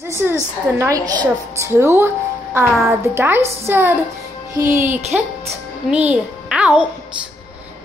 This is the night shift two. Uh, the guy said he kicked me out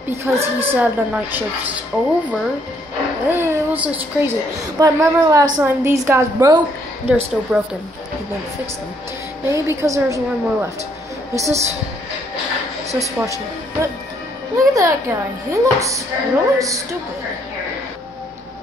because he said the night shift's over. Eh, It was just crazy. But remember last time these guys broke? They're still broken. He won't fix them. Maybe because there's one more left. This is just watching. But look at that guy. He looks really stupid.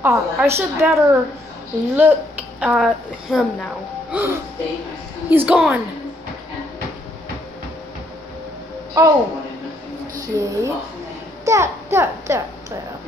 Ah, I should better look at him now. He's gone. Oh, okay. That, that, that, that.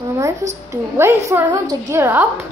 Am I supposed to? Wait for him to get up?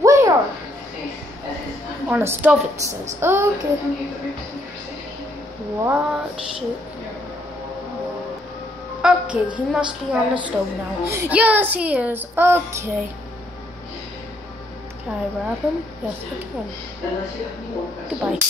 Where? On a stove it says. Okay. Watch it. Okay, he must be on the stove now. Yes, he is. Okay. Can I grab him? Yes, I can. Goodbye.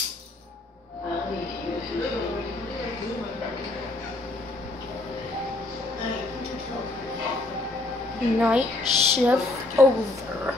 Night shift over.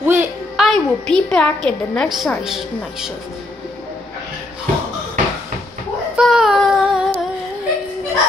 We, I will be back in the next night, night shift.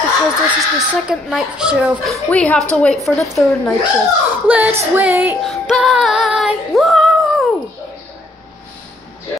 Because this is the second night shift, we have to wait for the third night shift. Let's wait. Bye. Woo!